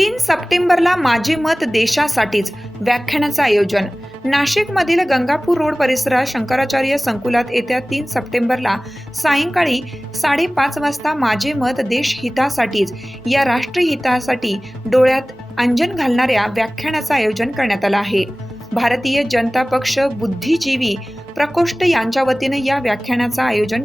तीन सप्टेंबरला माझे मत देशासाठीच व्याख्यानाचं आयोजन. नाशिकमधील गंगापूर रोड परिसरात शंकराचार्य संकुलात येत्या तीन सप्टेंबरला सायंकाळी साडेपाच वाजता माझे मत देश हितासाठीच या राष्ट्रहितासाठी डोळ्यात अंजन घालणाऱ्या व्याख्यानाचं आयोजन करण्यात आलं आहे. भारतीय जनता पक्ष बुद्धिजीवी प्रकोष्ठ यांच्या वतीने या व्याख्यानाचं आयोजन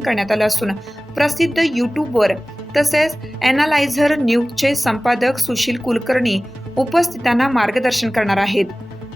करण्यात आलं असून प्रसिद्ध यूट्यूबवर तसेच ॲनालायझर न्यूजचे संपादक सुशील कुलकर्णी उपस्थितांना मार्गदर्शन करणार आहेत.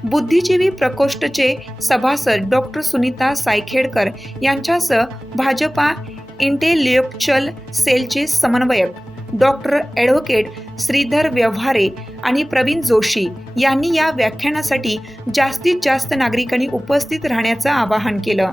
बुद्धिजीवी प्रकोष्ठचे सभासद डॉक्टर सुनीता सायखेडकर यांच्यासह भाजपा इंटेलेक्च्युअल सेलचे समन्वयक डॉक्टर ॲडव्होकेट श्रीधर व्यवहारे आणि प्रवीण जोशी यांनी या व्याख्यानासाठी जास्तीत जास्त नागरिकांनी उपस्थित राहण्याचं आवाहन केलं.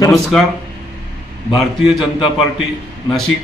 नमस्कार. भारतीय जनता पार्टी नाशिक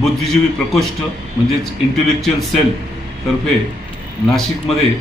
बुद्धिजीवी प्रकोष्ठ म्हणजेच इंटेलेक्च्युअल सेल तर्फे नाशिकमध्ये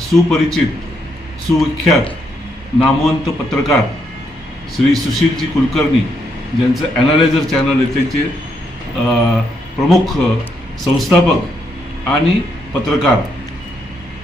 सुपरिचित सुविख्यात नामवंत पत्रकार श्री सुशीलजी कुलकर्णी ज्यांचं ॲनालायझर चॅनल आहे त्यांचे प्रमुख संस्थापक आणि पत्रकार.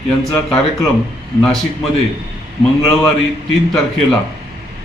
यांचा कार्यक्रम नाशिकमध्ये मंगळवारी तीन तारखेला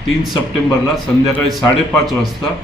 तीन सप्टेंबरला संध्याकाळी साडेपाच वाजता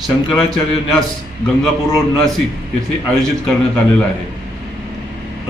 शंकराचार्य न्यास गंगापूर रोड नाशिक येथे आयोजित करण्यात आलेला आहे.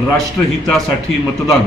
राष्ट्रहितासाठी मतदान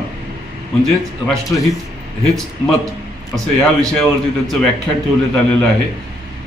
म्हणजेच राष्ट्रहित हेच मत असं या विषयावरती त्यांचं व्याख्यान ठेवण्यात आलेलं आहे.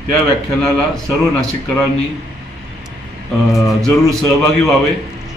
त्या व्याख्यानाला सर्व नाशिककरांनी जरूर सहभागी व्हावे.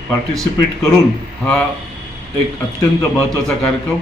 पार्टिसिपेट करून हा एक अत्यंत महत्त्वाचा कार्यक्रम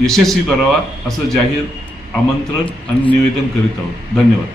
यशस्वी करावा असं जाहीर आमंत्रण आणि निवेदन करीत आहोत. धन्यवाद.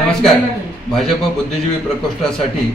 नमस्कार. भाजप बुद्धिजीवी प्रकोष्ठासाठी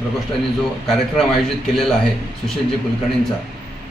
प्रकोष्ठाने जो कार्यक्रम आयोजित केलेला आहे सुशीलजी कुलकर्णींचा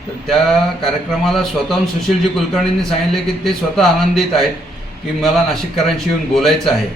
तर त्या कार्यक्रमाला स्वतःहून सुशीलजी कुलकर्णींनी सांगितले की ते स्वतः आनंदित आहेत की मला नाशिककरांशी येऊन बोलायचं आहे.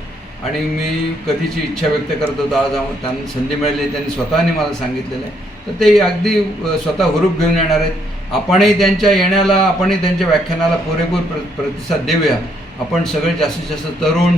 आणि मी कधीची इच्छा व्यक्त करत होतो. आज आम्हा- त्यांना संधी मिळाली त्यांनी स्वतःने मला सांगितलेलं आहे. तर ते अगदी स्वतः हुरूप घेऊन येणार आहेत. आपणही त्यांच्या येण्याला आपणही त्यांच्या व्याख्यानाला पुरेपूर प्र प्रतिसाद देऊया. आपण सगळे जास्तीत जास्त तरुण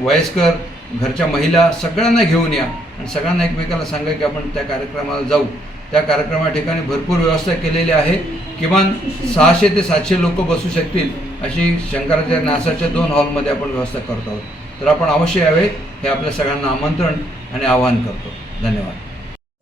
वयस्कर घरच्या महिला सगळ्यांना घेऊन या. आणि सगळ्यांना एकमेकाला सांगा की आपण त्या कार्यक्रमाला जाऊ. त्या कार्यक्रमा ठिकाणी भरपूर व्यवस्था केलेली आहे. किमान सहाशे ते सातशे लोक बसू शकतील अशी शंकराचार्य नासाच्या दोन हॉलमध्ये आपण व्यवस्था करतो आहोत. तर आपण अवश्य यावे हे आपल्या सगळ्यांना आमंत्रण आणि आवाहन करतो. धन्यवाद.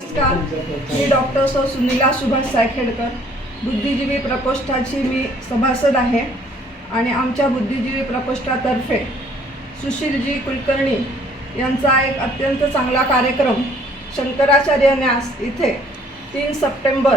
नमस्कार. मी डॉक्टर सौ सुनीला सुभाष सायखेडकर. बुद्धिजीवी प्रकोष्ठाची मी सभासद आहे आणि आमच्या बुद्धिजीवी प्रकोष्ठातर्फे सुशीलजी कुलकर्णी यांचा एक अत्यंत चांगला कार्यक्रम शंकराचार्य न्यास इथे तीन सप्टेंबर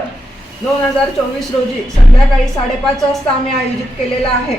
दोन हजार चोवीस रोजी संध्याकाळी साडेपाच वाजता आम्ही आयोजित केलेला आहे.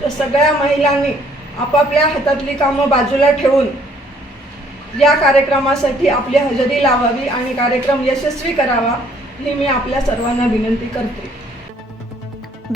तर सगळ्या महिलांनी आपापल्या हातातली कामं बाजूला ठेवून या कार्यक्रमासाठी आपली हजेरी लावावी आणि कार्यक्रम यशस्वी करावा ही मी आपल्या सर्वांना विनंती करते.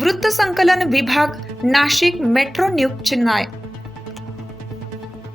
वृत्तसंकलन विभाग नाशिक मेट्रो न्यूज चेन्नई.